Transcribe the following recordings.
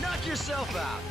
Knock yourself out.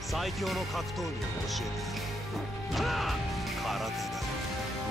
最強の格闘技を教えて空手だ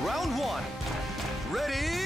Round one. Ready,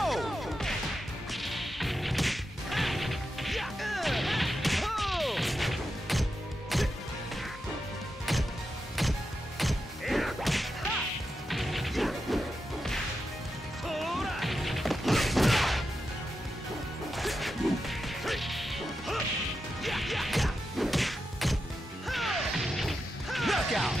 Knockout!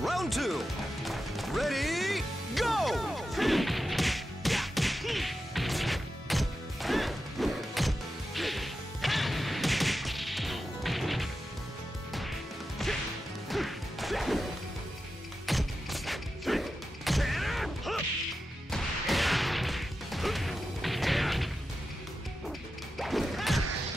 Round two. Ready,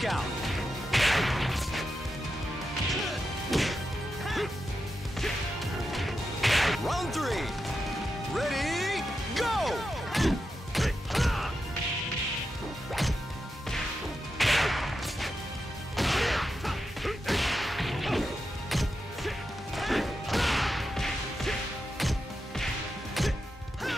Knockout!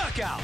Knockout!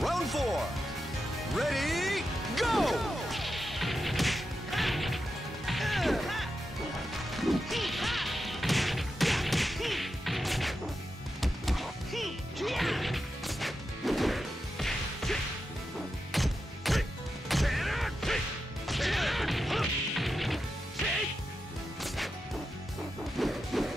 Round four. Ready,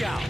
Knockout!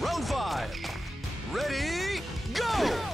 Round five. Ready, go!